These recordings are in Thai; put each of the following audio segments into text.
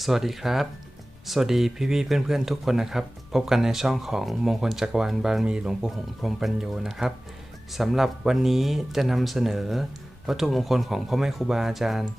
สวัสดีครับ สวัสดีพี่ๆเพื่อนๆทุกคนนะครับ พบกันในช่องของมงคลจักรวาลบารมีหลวงปู่หงส์พรมปัญโยนะครับสำหรับวันนี้จะนำเสนอวัตถุมงคลของพ่อแม่ครูบาอาจารย์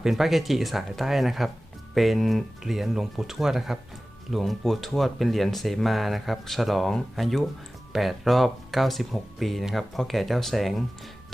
เป็นพระเกจิสายใต้นะครับ เป็นเหรียญหลวงปู่ทวดนะครับ หลวงปู่ทวดเป็นเหรียญเสมานะครับ ฉลองอายุ 8 รอบ 96 ปีนะครับพ่อแก่เจ้าแสง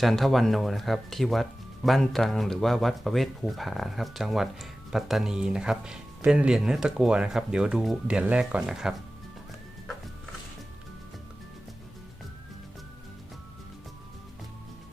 จันทวันโนนะครับที่วัดบ้านตรังหรือว่าวัดประเวศภูผาครับจังหวัด ปัตตานีนะครับ เป็นเหรียญเนื้อตะกัวนะครับ เดี๋ยวดูเหรียญแรกก่อนนะครับ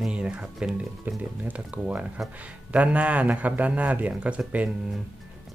นี่นะครับเป็นเหรียญเป็นเหรียญเนื้อตะกัวนะครับ ด้านหน้านะครับ ด้านหน้าเหรียญก็จะเป็น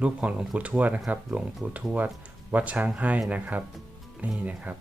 รูปของหลวงปู่ทวดนะครับ หลวงปู่ทวด วัดช้างให้นะครับ นี่นะครับ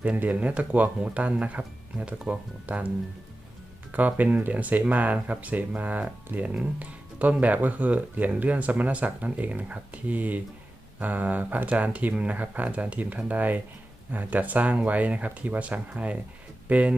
เป็นเหรียญเนื้อตะกัวหูตันนะครับ เนื้อตะกัวหูตัน ก็เป็นเหรียญเสมานะครับ เสมาเหรียญ ต้นแบบก็คือเหรียญเลื่อนสมณศักดิ์นั่นเองนะครับ ที่พระอาจารย์ทิมนะครับ พระอาจารย์ทิมท่านได้จัดสร้างไว้นะครับที่วัดช้างให้เป็น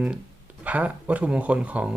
พระวัตถุมงคลของ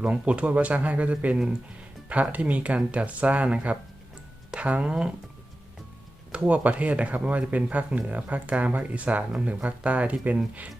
หลวงปู่ทวดวัดช้างให้ก็จะเป็นพระที่มีการจัดสร้างนะครับ ทั้งทั่วประเทศนะครับไม่ว่าจะเป็นภาคเหนือภาคกลางภาคอีสานรวมถึงภาคใต้ที่เป็น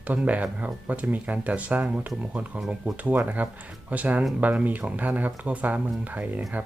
ต้นแบบนะครับก็จะมีการจัดสร้างวัตถุมงคลของหลวงปู่ทวดนะครับ เพราะฉะนั้นบารมีของท่านนะครับ ทั่วฟ้าเมืองไทยนะครับ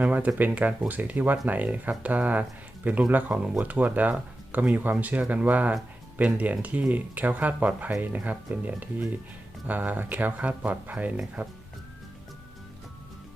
ไม่ว่าจะเป็นการปลูกเสกที่วัดไหนนะครับ ถ้าเป็นรูปลักษณ์ของหลวงปู่ทวดแล้ว ก็มีความเชื่อกันว่า เป็นเหรียญที่แคล้วคลาดปลอดภัยนะครับ เป็นเหรียญที่แคล้วคลาดปลอดภัยนะครับ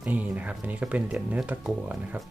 นี่นะครับอันนี้ก็เป็นเหรียญเนื้อตะกั่วนะครับ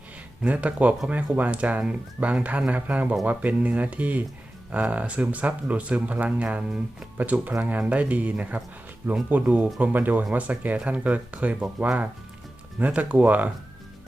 เนื้อตะกั่วพ่อแม่ครูบาอาจารย์บางท่านนะครับท่านบอกว่าเป็นเนื้อที่ซึมซับดูดซึมพลังงาน ประจุพลังงานได้ดีนะครับ หลวงปู่ดูพรหมปัญโยแห่งวัดสแกท่านก็เคยบอกว่า เนื้อตะกั่ว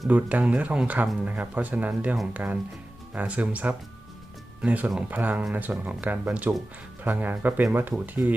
ดูดดังเนื้อทองคำนะครับ เพราะฉะนั้นเรื่องของการซึมซับในส่วนของพลังในส่วนของการบรรจุพลังงานก็เป็นวัตถุที่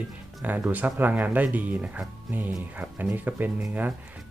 ดูดซับพลังงานได้ดีนะครับนี่ครับอันนี้ก็เป็นเนื้อ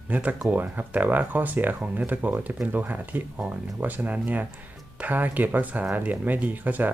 เนื้อตะกั่วครับแต่ว่าข้อเสียของเนื้อตะกั่วก็จะเป็นโลหะที่อ่อนเพราะฉะนั้นเนี่ยถ้าเก็บรักษาเหรียญไม่ดีก็จะ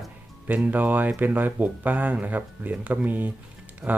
เป็นรอยเป็นรอยบุบบ้างนะครับเหรียญก็มีอ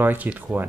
รอยขีดข่วน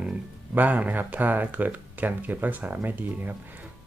บ้างนะครับ ถ้าเกิดการเก็บรักษาไม่ดีนะครับ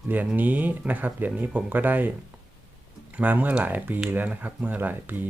เหรียญนี้นะครับเหรียญนี้ผมก็ได้มาเมื่อหลายปีแล้วนะครับ เมื่อหลายปี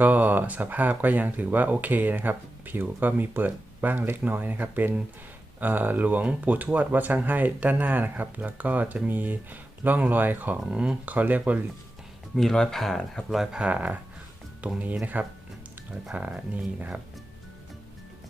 ก็สภาพก็ยังถือว่าโอเคนะครับ ผิวก็มีเปิดบ้างเล็กน้อยนะครับ เป็นหลวงปู่ทวดวัดช้างให้ด้านหน้านะครับ แล้วก็จะมีร่องรอยของเขาเรียกว่ามีรอยผ่านะครับรอยผ่าตรงนี้นะครับรอยผ่านี่นะครับ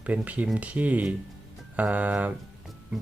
เป็นพิมพ์ที่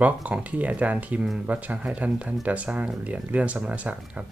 บล็อกของที่อาจารย์ทิมวัดช้างให้ท่านท่านจะสร้างเหรียญเลื่อนสมณศักดิ์ครับ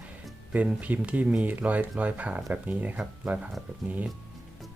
เป็นพิมพ์ที่มีรอยรอยผ่าแบบนี้นะครับ รอยผ่าแบบนี้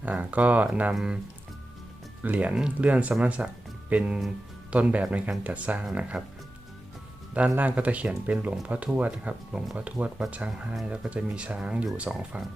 อ่าก็นำเหรียญเลื่อนสมณศักดิ์เป็นต้นแบบในการจัดสร้างนะครับ ด้านล่างก็จะเขียนเป็นหลวงพ่อทวดนะครับ หลวงพ่อทวดวัดช้างให้แล้วก็จะมีช้างอยู่สองฝั่ง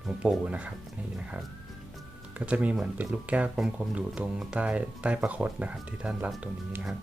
หลวงปู่นะครับนี่นะครับ ก็จะมีเหมือนเป็นลูกแก้วกลมๆอยู่ตรงใต้ใต้ประคตนะครับ ที่ท่านรับตรงนี้นะครับ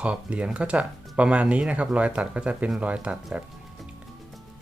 ขอบเหรียญก็จะประมาณนี้นะครับ รอยตัดก็จะเป็นรอยตัดแบบ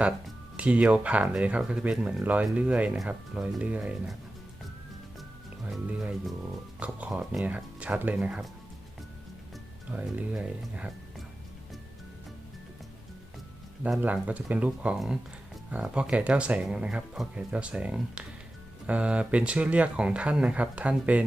ตัดทีเดียวผ่านเลยครับ ก็จะเป็นเหมือนรอยเลื่อยนะครับ รอยเลื่อยนะรอยเลื่อยอยู่ขอบขอบนี่นะครับชัดเลยนะครับ รอยเลื่อยนะครับ ด้านหลังก็จะเป็นรูปของอพ่อแก่เจ้าแสงนะครับ พ่อแก่เจ้าแสงเเป็นชื่อเรียกของท่านนะครับ ท่านเป็น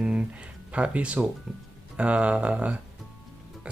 พระพิสุ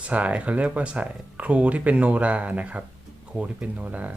สายเขาเรียกว่าสายครูที่เป็นโนรานะครับ ครูที่เป็นโนรา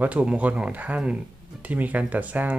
วัตถุมงคลของท่านที่มีการจัดสร้าง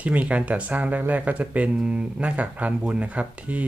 ที่มีการจัดสร้างแรก ๆ ก็จะเป็นหน้ากากพรานบุญนะครับที่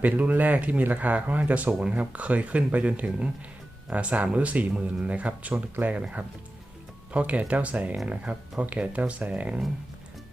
เป็นรุ่นแรกที่มีราคาค่อนข้างจะสูงนะครับ เคยขึ้นไปจนถึงสามหรือสี่หมื่นนะครับ ช่วงแรกๆนะครับพ่อแก่เจ้าแสงนะครับพ่อแก่เจ้าแสง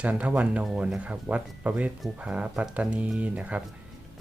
จันทวันโนนะครับ วัดประเวศภูผาปัตตานีนะครับ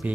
ปี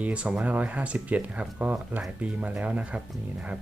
2557 นะครับ ก็หลายปีมาแล้วนะครับนี่นะครับ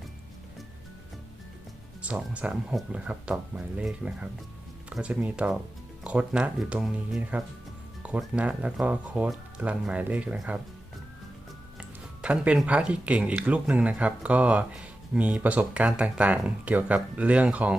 236 นะครับตอกหมายเลขนะครับ ก็จะมีตอกโค้ดนะอยู่ตรงนี้นะครับ โค้ดนะแล้วก็โค้ดรันหมายเลขนะครับ ท่านเป็นพระที่เก่งอีกลูกหนึ่งนะครับ ก็มีประสบการณ์ต่างๆ เกี่ยวกับเรื่องของ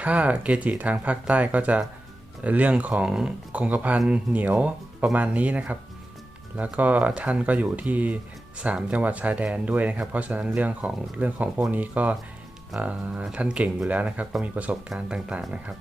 ถ้าเกจิทางภาคใต้ก็จะเรื่องของคงกระพันเหนียวประมาณนี้นะครับ แล้วก็ท่านก็อยู่ที่ 3 จังหวัดชายแดนด้วยนะครับ เพราะฉะนั้นเรื่องของเรื่องของพวกนี้ก็ท่านเก่งอยู่แล้วนะครับ ก็มีประสบการณ์ต่างๆนะครับ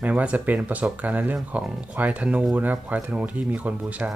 ไม่ว่าจะเป็นประสบการณ์ในเรื่องของควายธนูนะครับควายธนูที่มีคนบูชา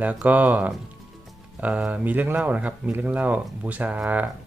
แล้วก็มีเรื่องเล่านะครับ มีเรื่องเล่าบูชา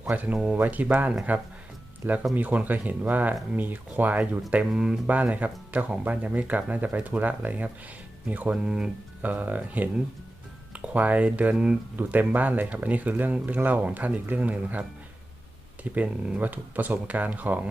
ควายธนูไว้ที่บ้านนะครับ แล้วก็มีคนเคยเห็นว่ามีควายอยู่เต็มบ้านเลยครับ เจ้าของบ้านยังไม่กลับน่าจะไปธุระอะไรครับ มีคนเเห็น ควายเดินดูเต็มบ้านเลยครับ อันนี้คือเรื่องเรื่องเล่าของท่านอีกเรื่องหนึ่งนะครับ ที่เป็นวัตถุประสบการณ์ของ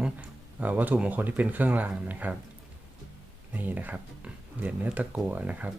วัตถุมงคลที่เป็นเครื่องรางนะครับ นี่นะครับเหรียญเนื้อตะกัวนะครับ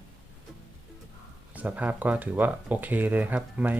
สภาพก็ถือว่าโอเคเลยครับ ไม่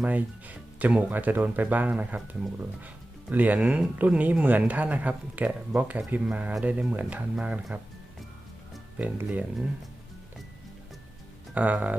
ไม่จมูกอาจจะโดนไปบ้างนะครับจมูกโดนเหรียญรุ่นนี้เหมือนท่านนะครับ แกะบล็อกแกะพิมพ์มาได้ได้เหมือนท่านมากนะครับ เป็นเหรียญ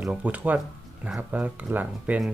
หลวงปู่ทวด นะครับแล้วหลังเป็น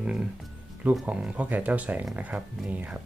รูปของพ่อแก่เจ้าแสงนะครับนี่ครับ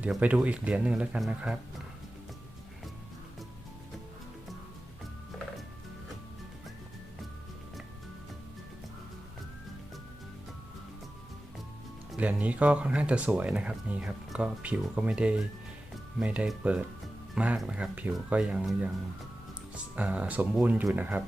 เดี๋ยวไปดูอีกเหรียญหนึ่งแล้วกันนะครับเหรียญนี้ก็ค่อนข้างจะสวยนะครับนี่ครับก็ผิวก็ไม่ได้ไม่ได้เปิดมากนะครับ ผิวก็ยังยังสมบูรณ์อยู่นะครับ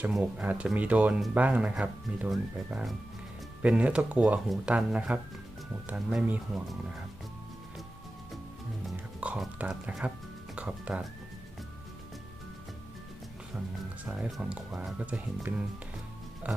จมูกอาจจะมีโดนบ้างนะครับ มีโดนไปบ้าง เป็นเนื้อตะกัวหูตันนะครับ หูตันไม่มีห่วงนะครับนี่ครับ ขอบตัดนะครับ ขอบตัด ฝั่งซ้ายฝั่งขวาก็จะเห็นเป็นอ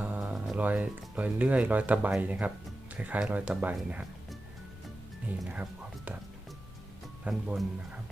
รอยรอยเลื่อยรอยตะไบนะครับ คล้ายๆ รอยตะไบนะฮะนี่นะครับ ขอบตัดด้านบนนะครับ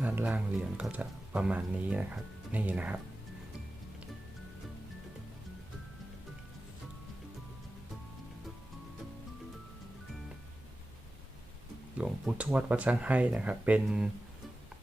ด้านล่างเหรียญก็จะประมาณนี้นะครับ นี่นะครับ หลวงปู่ทวดวัดสังไห้นะครับ เป็น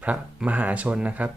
พระมหาชนนะครับ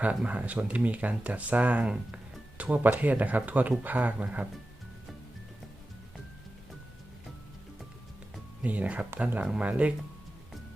พระมหาชนที่มีการจัดสร้างทั่วประเทศนะครับ ทั่วทุกภาคนะครับนี่นะครับด้านหลังมาเลข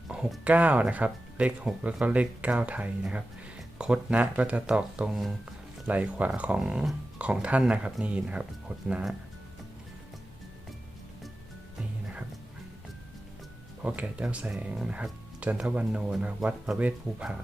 69 นะครับ เลข 6 แล้วก็เลข 9 ไทยนะครับ คดนะก็จะตอกตรงไหล่ขวาของของท่านนะครับนี่นะครับคดนะ พ่อแก่เจ้าแสงนะครับ จันทวันโนนะวัดประเวศภูผา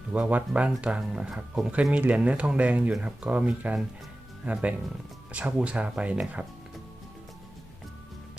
หรือว่าวัดบ้านตรังนะครับ ผมเคยมีเหรียญเนื้อทองแดงอยู่นะครับ ก็มีการแบ่งเช่าบูชาไปนะครับ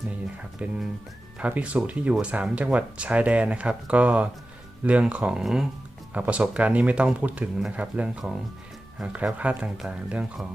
นี่นะครับเป็นพระภิกษุที่อยู่ 3 จังหวัดชายแดนนะครับ ก็เรื่องของประสบการณ์นี้ไม่ต้องพูดถึงนะครับ เรื่องของแคล้วคลาดต่างๆ เรื่องของ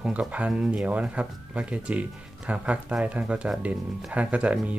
คงกระพันเหนียวนะครับพระเกจิทางภาคใต้ท่านก็จะเด่นท่านก็จะมี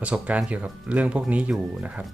ประสบการณ์เกี่ยวกับเรื่องพวกนี้อยู่นะครับ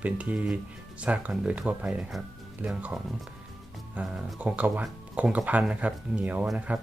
เป็นที่ทราบกันโดยทั่วไปนะครับ เรื่องของโครงกระวะโครงกระพันนะครับ เหนียวนะครับ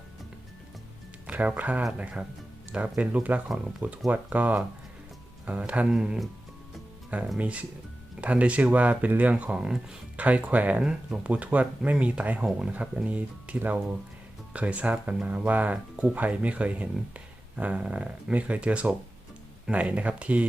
แคล้วคลาดนะครับ แล้วเป็นรูปลักษณ์ของหลวงปู่ทวดก็ท่านมีท่านได้ชื่อว่าเป็นเรื่องของใครแขวนหลวงปู่ทวดไม่มีตายโหงนะครับ อันนี้ที่เราเคยทราบกันมาว่ากู้ภัยไม่เคยเห็นไม่เคยเจอศพ ไหนนะครับที่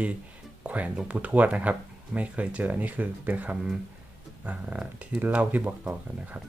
แขวนหลวงปู่ทวดนะครับ ไม่เคยเจออันนี้คือเป็นคำที่เล่าที่บอกต่อกันนะครับ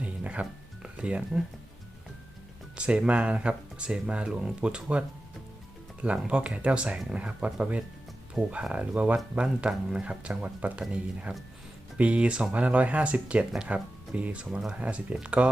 นี่นะครับเหรียญเสมานะครับเสมาหลวงปู่ทวด หลังพ่อแก่เจ้าแสงนะครับ วัดประเวศภูผาหรือว่าวัดบ้านตังนะครับ จังหวัดปัตตานีนะครับ ปี2557 นะครับ ปี2557 ก็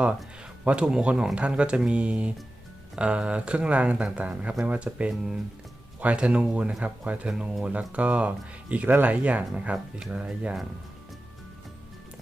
วัตถุมงคลของท่านก็จะมี เครื่องรางต่างๆนะครับไม่ว่าจะเป็นควายธนูนะครับควายธนูแล้วก็อีกหลายๆอย่างนะครับอีกหลายๆอย่าง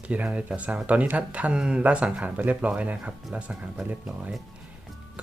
ที่ท่านได้จัดสร้างตอนนี้ท่านท่านละสังขารไปเรียบร้อยนะครับละสังขารไปเรียบร้อย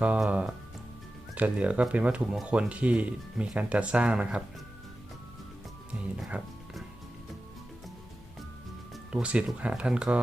ก็จะเหลือก็เป็นวัตถุมงคลที่มีการจัดสร้างนะครับนี่นะครับลูกศิษย์ลูกหาท่านก็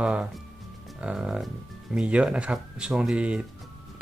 มีเยอะนะครับช่วงที่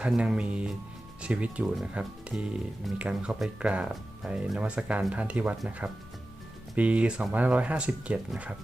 ท่านยังมี ชีวิตอยู่นะครับ ที่มีการเข้าไปกราบไปนมัสการท่านที่วัดนะครับ ปี 2557 นะครับ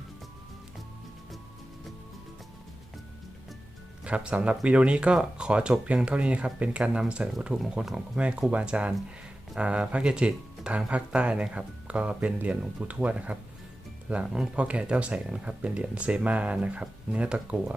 ครับสำหรับวิดีโอนี้ก็ขอจบเพียงเท่านี้นะครับ เป็นการนำเสนอวัตถุมงคลของพ่อแม่ครูบาอาจารย์พระเกจิทางภาคใต้นะครับ ก็เป็นเหรียญหลวงปู่ทวดนะครับ หลังพ่อแก่เจ้าแสงนะครับ เป็นเหรียญเซมานะครับ เนื้อตะกัว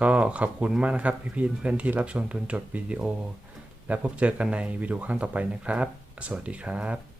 ก็ขอบคุณมากนะครับพี่ๆเพื่อนที่รับชมจนจบวิดีโอ แล้วพบเจอกันในวิดีโอครั้งต่อไปนะครับ สวัสดีครับ